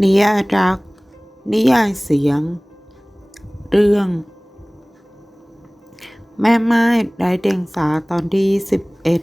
นิยายรัก นิยายเสียง เรื่อง แม่ไม้ไร้เดียงสาตอนที่สิบเอ็ด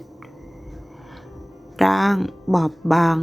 ร่างบอบบาง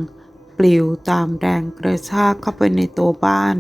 ปลิวตามแรงกระชากเข้าไปในตัวบ้าน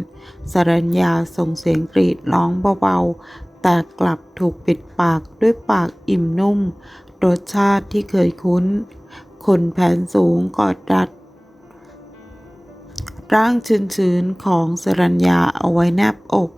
สรัญญาส่งเสียงกรีดร้องเบาๆ แต่กลับถูกปิดปากด้วยปากอิ่มนุ่ม รสชาติที่เคยคุ้น คนแผนสูงกอดรัด ร่างชื้นๆของสรัญญาเอาไว้แนบอก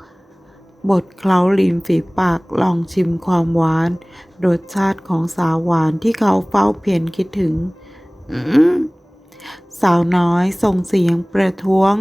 บทเคล้าริมฝีปากลองชิมความหวาน รสชาติของสาวหวานที่เขาเฝ้าเพียรคิดถึงสาวน้อยส่งเสียงประท้วง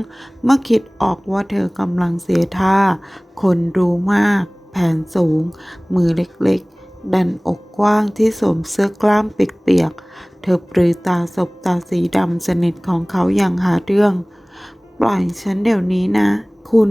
เมื่อคิดออกว่าเธอกำลังเสียท่า คนรู้มาก แผนสูง มือเล็กๆ ดันอกกว้างที่สวมเสื้อกล้ามเปียกๆเธอปรือตาสบตาสีดำสนิทของเขาอย่างหาเรื่อง ปล่อยฉันเดี๋ยวนี้นะ คุณ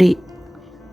ดิ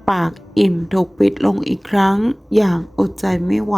ปากอิ่มถูกปิดลงอีกครั้ง อย่างอดใจไม่ไหว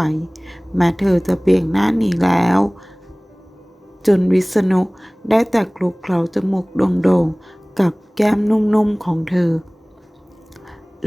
แม้เธอจะเบี่ยงหน้าหนีแล้ว จนวิษณุได้แต่คลุกเคล้าจมูกโด่งๆ กับแก้มนุ่มๆของเธอ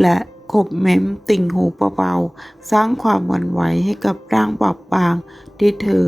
และขบเม้มติ่งหูเบาๆ สร้างความหวั่นไหวให้กับร่างบอบบางที่เธอ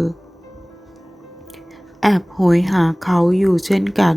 แอบโหยหาเขาอยู่เช่นกัน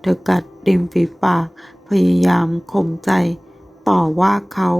เธอกัดริมฝีปากพยายามข่มใจ ต่อว่าเขา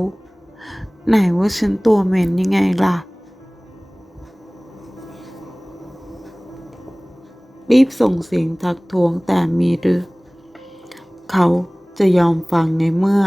ไหนว่าฉันตัวเหม็นยังไงล่ะ รีบส่งเสียงทักท้วงแต่มีหรือ เขาจะยอมฟังในเมื่อ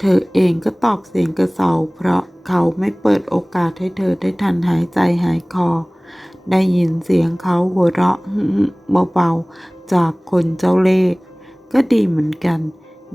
เธอเองก็ตอบเสียงกระเซาเพราะเขาไม่เปิดโอกาสให้เธอได้ทันหายใจหายคอ ได้ยินเสียงเขาหัวเราะเบาๆจากคนเจ้าเล่ห์ก็ดีเหมือนกัน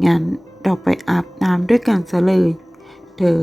งั้นเราไปอาบน้ำด้วยกันซะเลย เธอ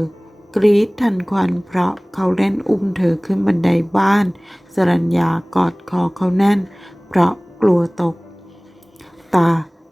กรีดทันควันเพราะเขาเล่นอุ้มเธอขึ้นบันไดบ้าน สรัญญากอดคอเขาแน่น เพราะกลัวตก ตา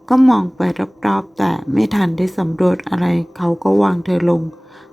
ก็มองไปรอบๆ แต่ไม่ทันได้สำรวจอะไร เขาก็วางเธอลง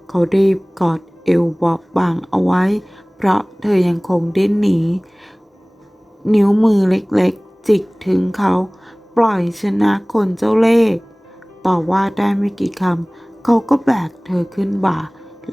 เขารีบกอดเอวบอบบางเอาไว้ เพราะเธอยังคงดิ้นหนี นิ้วมือเล็กๆ จิกถึงเขา ปล่อยชนะคนเจ้าเล่ห์ต่อว่าได้ไม่กี่คำเขาก็แบกเธอขึ้นบ่า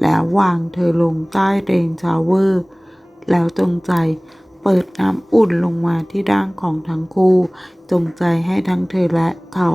แล้ววางเธอลงใต้เรนชาวเวอร์ แล้วจงใจเปิดน้ำอุ่นลงมาที่ร่างของทั้งคู่ จงใจให้ทั้งเธอและเขา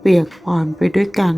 เปียกอ่อนไปด้วยกัน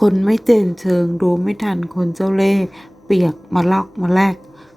คนไม่เจนเชิงรู้ไม่ทันคนเจ้าเล่ห์ เปียกมาลอกมาแลก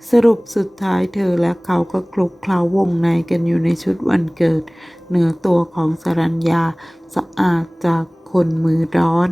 สรุปสุดท้ายเธอและเขาก็คลุกเคล้าวงในกันอยู่ในชุดวันเกิด เหนือตัวของสรัญญาสะอาดจากคนมือร้อน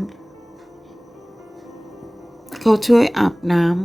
เขาช่วยอาบน้ำ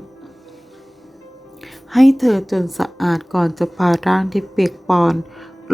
ให้เธอจนสะอาดก่อนจะพาร่างที่เปียกปอน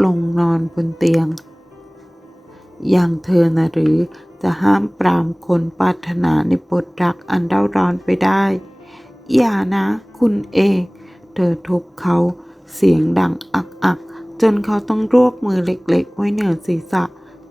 ลงนอนบนเตียง อย่างเธอนะหรือจะห้ามปรามคนปรารถนาในบทรักอันเร่าร้อนไปได้ อย่านะ คุณเอก เธอทุบเขาเสียงดังอักอักจนเขาต้องรวบมือเล็กๆ ไว้เหนือศีรษะ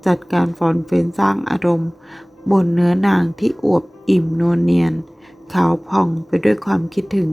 จัดการฟอนเฟนสร้างอารมณ์ บนเนื้อนางที่อวบอิ่มนวลเนียนขาวผ่องไปด้วยความคิดถึง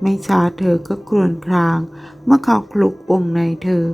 ไม่ช้าเธอก็ครวญคราง เมื่อเขาคลุกองในเธอ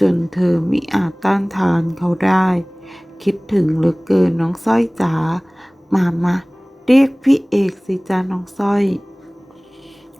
จนเธอไมิอาจต้านทานเขาได้ คิดถึงเหลือเกินน้องสร้อยจ๋ามามาเรียกพี่เอกสิจ้าน้องสร้อย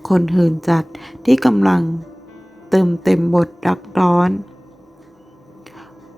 คนหื่นจัดที่กำลังเติมเต็มบทรักร้อน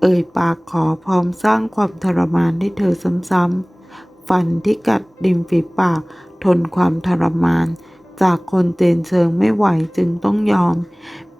เอ่ยปากขอพร้อมสร้างความทรมานให้เธอซ้ำๆ ฟันที่กัดริมฝีปากทนความทรมาน จากคนเจนเชิงไม่ไหวจึงต้องยอม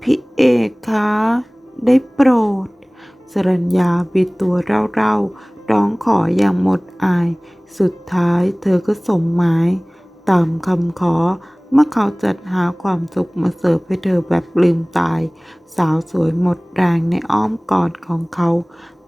พี่เอกคะ ได้โปรด สรัญญาบิดตัวเร่าๆ ร้องขออย่างหมดอาย สุดท้ายเธอก็สมหมาย ตามคำขอ เมื่อเขาจัดหาความสุขมาเสิร์ฟให้เธอแบบลืมตาย สาวสวยหมดแรงในอ้อมกอดของเขา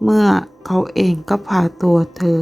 เมื่อเขาเองก็พาตัวเธอ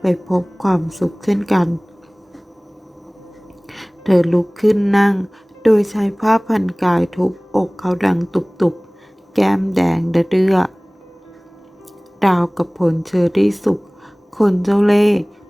ไปพบความสุขเช่นกัน เธอลุกขึ้นนั่ง โดยใช้ผ้าพันกายทุบอกเขาดังตุบๆ แก้มแดงเดือดดาวกับผลเชอรี่สุก คนเจ้าเล่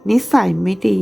นิสัยไม่ดี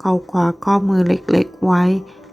เขาคว้าข้อมือเล็กๆไว้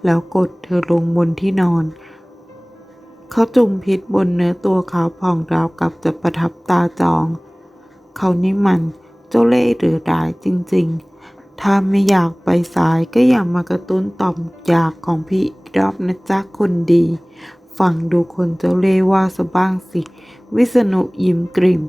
แล้วกดเธอลงบนที่นอน เขาจุ่มพิษบนเนื้อตัวขาวผ่องราวกับจะประทับตาจอง เขานี่มันเจ้าเล่ห์หรือร้ายจริง ๆ ถ้าไม่อยากไปสายก็อย่ามากระตุ้นต่อมอยากของพี่รอบนะจ๊ะคนดีฟังดูคนเจ้าเล่ห์ว่าสบ้างสิ วิษณุยิ้มกริ่ม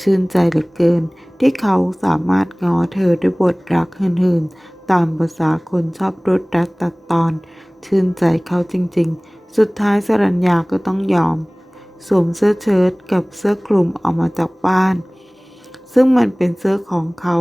ชื่นใจเหลือเกิน ที่เขาสามารถง้อเธอด้วยบทรักหืนๆ ตามภาษาคนชอบรถรัดตัดตอน ชื่นใจเขาจริงๆ สุดท้ายสรัญญาก็ต้องยอม สวมเสื้อเชิ้ตกับเสื้อคลุมออกมาจากบ้าน ซึ่งมันเป็นเสื้อของเขา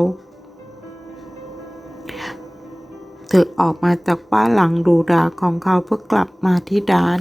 เธอออกมาจากบ้านหลังหรูหราของเขาเพื่อกลับมาที่ร้าน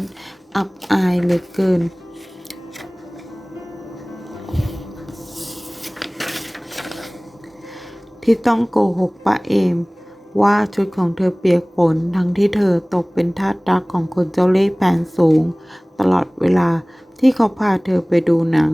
อับอายเหลือเกิน ที่ต้องโกหกป้าเอม ว่าชุดของเธอเปียกฝนทั้งที่เธอตกเป็นทาสรักของคนเจ้าเล่ห์แผนสูง ตลอดเวลาที่เขาพาเธอไปดูหนัง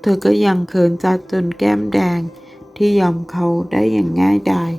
เธอก็ยังเขินจัดจนแก้มแดงที่ยอมเขาได้อย่างง่ายดาย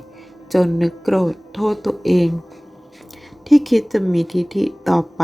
จนนึกโกรธโทษตัวเอง ที่คิดจะมีทิฐิต่อไป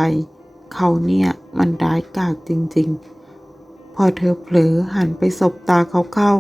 เขาเนี่ยมันร้ายกาจจริงๆ พอเธอเผลอหันไปสบตาเขาเข้า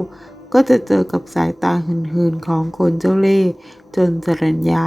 ก็จะเจอกับสายตาหืนๆของคนเจ้าเล่ห์จนจรัญญา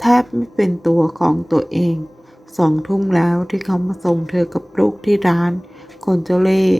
แทบไม่เป็นตัวของตัวเอง สองทุ่มแล้วที่เขามาส่งเธอกับลูกที่ร้าน คนเจ้าเล่ห์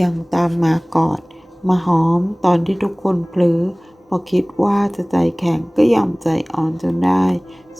ยังตามมากอด มาหอมตอนที่ทุกคนเผลอพอคิดว่าจะใจแข็งก็ยอมใจอ่อนจนได้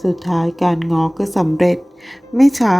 สุดท้ายการงอก็สำเร็จ ไม่ช้า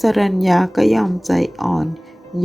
สรัญญาก็ยอมใจอ่อน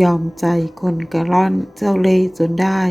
ยอมใจคนกระล่อนเจ้าเล่ห์จนได้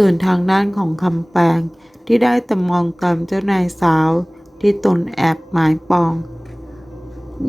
ส่วนทางด้านของคำแปลงที่ได้แต่มองตามเจ้านายสาว ที่ตนแอบหมายปอง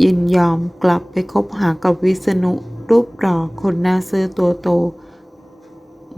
ยินยอมกลับไปคบหากับวิษณุรูปหล่อคนหน้าซื้อตัวโต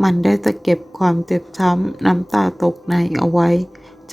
มันได้จะเก็บความเจ็บช้ำน้ำตาตกในเอาไว้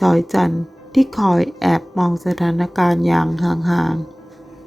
จอยจันที่คอยแอบมองสถานการณ์อย่างห่าง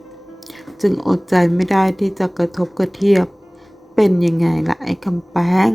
ๆ จึงอดใจไม่ได้ที่จะกระทบกระเทียบ เป็นยังไงล่ะไอ้คำแปง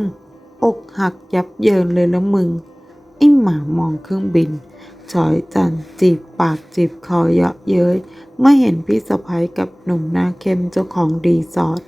อกหักยับเยินเลยแล้วมึงไอ้หมามองเครื่องบินจอยจันจีบปากจีบคอเยาะเย้ยเมื่อเห็นพี่สะพ้ยกับหนุ่มหน้าเข้มเจ้าของรีสอร์ท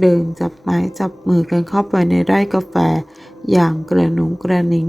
เดินจับไม้จับมือกันเข้าไปในไร่กาแฟ อย่างกระหนุงกระหนิง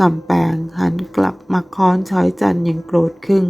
กำแปงหันกลับมาค้อนช้อยจันอย่างโกรธขึ้น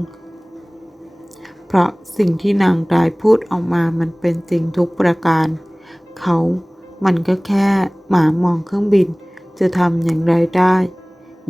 เพราะสิ่งที่นางรายพูดออกมามันเป็นจริงทุกประการ เขามันก็แค่หมามองเครื่องบิน จะทำอย่างไรได้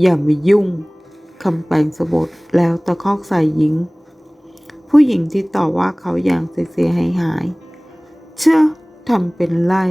อย่ามายุ่งคำแปลงสะบดแล้วตะคอกใส่หญิง ผู้หญิงที่ต่อว่าเขาอย่างเสียหายหาย เชื่อทำเป็นไล่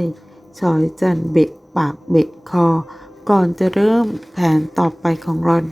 ชอยจันเบะปากเบะคอ ก่อนจะเริ่มแผนต่อไปของรอน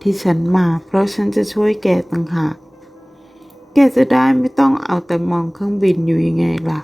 ที่ฉันมาเพราะฉันจะช่วยแกต่างหากแกจะได้ไม่ต้องเอาแต่มองเครื่องบินอยู่ยังไงล่ะ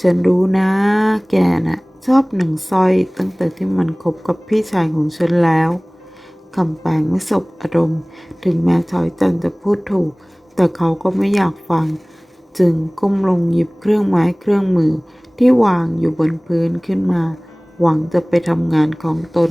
ฉันรู้นะ แกน่ะ ชอบหนึ่งสร้อยตั้งแต่ที่มันคบกับพี่ชายของฉันแล้วคำแปลงไม่สบอารมณ์ ถึงแม้ชอยจันจะพูดถูก แต่เขาก็ไม่อยากฟัง จึงก้มลงหยิบเครื่องไม้เครื่องมือที่วางอยู่บนพื้นขึ้นมา หวังจะไปทำงานของตน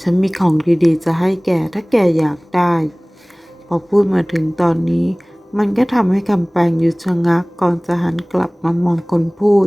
ฉันมีของดีๆ จะให้แกถ้าแกอยากได้ พอพูดมาถึงตอนนี้ มันก็ทำให้คำแปลงหยุดชะงักก่อนจะหันกลับมามองคนพูด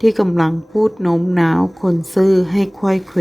ที่กำลังพูดโน้มน้าวคนซื่อให้ควยเขว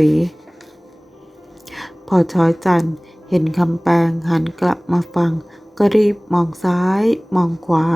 พอช้อยจันเห็นคำแปลงหันกลับมาฟัง ก็รีบมองซ้าย มองขวา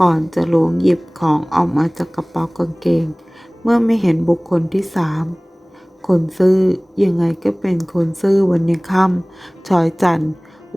ก่อนจะล้วงหยิบของออกมาจากกระเป๋ากางเกง เมื่อไม่เห็นบุคคลที่สามคนซื่อยังไงก็เป็นคนซื่อวันยังค่ำชอยจัน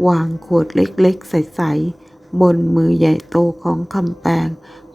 วางขวดเล็กๆใสๆ บนมือใหญ่โตของคำแปง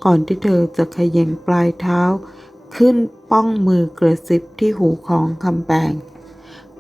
ก่อนที่เธอจะเขย่งปลายเท้า ขึ้นป้องมือกระซิบที่หูของคำแปง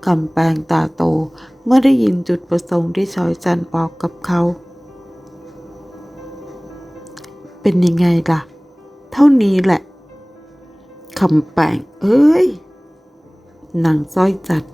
คำแปงตาโตเมื่อได้ยินจุดประสงค์ที่ชอยจันบอกกับเขา เป็นยังไงล่ะ เท่านี้แหละคำแปงเอ้ยนางส้อยจัด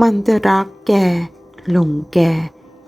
มันจะรักแกหลงแก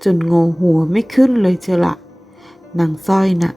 จนโงหัวไม่ขึ้นเลยเชละนางสร้อยน่ะ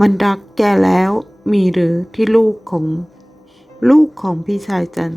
มันรักแกแล้วมีหรือที่ลูกของลูกของพี่ชายจัน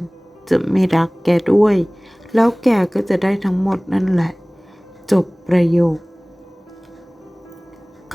จะไม่รักแกด้วย แล้วแกก็จะได้ทั้งหมดนั่นแหละ จบประโยค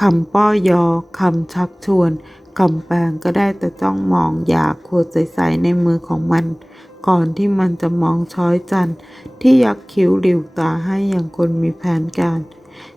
คำป้อยอคำชักชวนคำแปลงก็ได้แต่จ้องมองอยากขวดใสๆในมือของมัน ก่อนที่มันจะมองช้อยจันที่ยักคิ้วหลิวตาให้อย่างคนมีแผนการ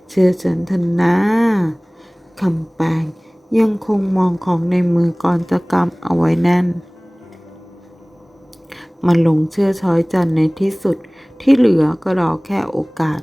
เชื่อฉันเถอะนะคำแปลงยังคงมองของในมือก่อนจะกำเอาไว้แน่น มันหลงเชื่อช้อยจันในที่สุดที่เหลือก็รอแค่โอกาส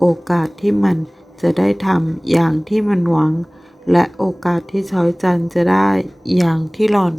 โอกาสที่มันจะได้ทำอย่างที่มันหวัง และโอกาสที่ช้อยจันจะได้อย่างที่หล่อน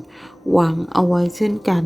หวังเอาไว้เช่นกัน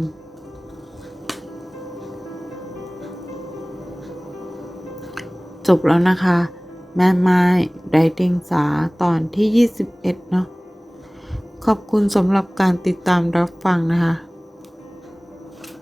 จบแล้วนะคะ แม่ไม้ไดติงสาตอนที่ 21 เนาะขอบคุณสำหรับการติดตามรับฟังนะคะ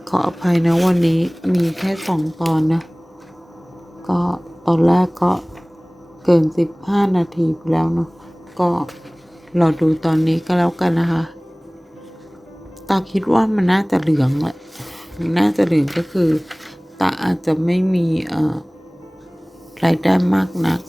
ขออภัยนะวันนี้มีแค่สองตอนนะ ก็ตอนแรกก็เกิน 15 นาทีไปแล้วเนาะก็รอดูตอนนี้ก็แล้วกันนะคะตาคิดว่ามันน่าจะเหลืองแหละ มันน่าจะเหลืองก็คือตาอาจจะไม่มีเอ่อ รายได้มากนัก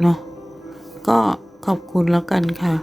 เนาะก็ขอบคุณแล้วกันค่ะ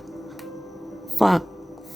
ฝาก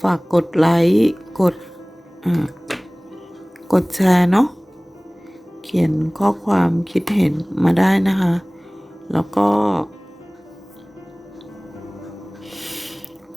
ฝากกดไลค์กดอ่ากดแชร์เนาะเขียนข้อความคิดเห็นมาได้นะคะ แล้วก็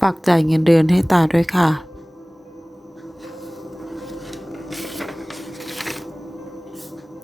ฝากจ่ายเงินเดือนให้ตาด้วยค่ะ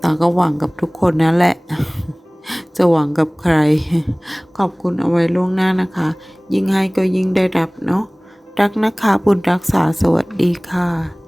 ตา ก็หวังกับทุกคนนั่นแหละ จะหวังกับใคร ขอบคุณเอาไว้ล่วงหน้านะคะ ยิ่งให้ก็ยิ่งได้รับเนาะรักนะคะบุญรักษาสวัสดีค่ะ